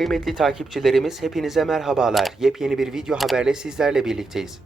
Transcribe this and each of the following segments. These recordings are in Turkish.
Kıymetli takipçilerimiz hepinize merhabalar. Yepyeni bir video haberle sizlerle birlikteyiz.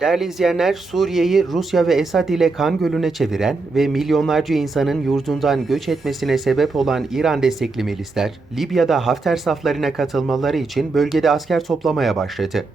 Değerli izleyenler, Suriye'yi Rusya ve Esad ile kan gölüne çeviren ve milyonlarca insanın yurdundan göç etmesine sebep olan İran destekli milisler, Libya'da Hafter saflarına katılmaları için bölgede asker toplamaya başladı.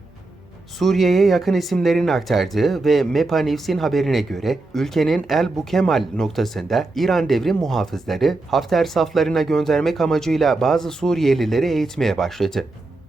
Suriye'ye yakın isimlerin aktardığı ve MEPA News'in haberine göre ülkenin El Bukemal noktasında İran devrim muhafızları Hafter saflarına göndermek amacıyla bazı Suriyelileri eğitmeye başladı.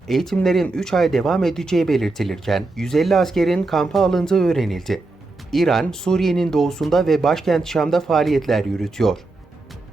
Eğitimlerin 3 ay devam edeceği belirtilirken 150 askerin kampa alındığı öğrenildi. İran, Suriye'nin doğusunda ve başkent Şam'da faaliyetler yürütüyor.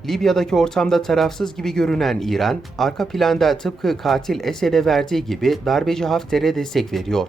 Libya'daki ortamda tarafsız gibi görünen İran, arka planda tıpkı katil Esed'e verdiği gibi darbeci Hafter'e destek veriyor.